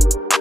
You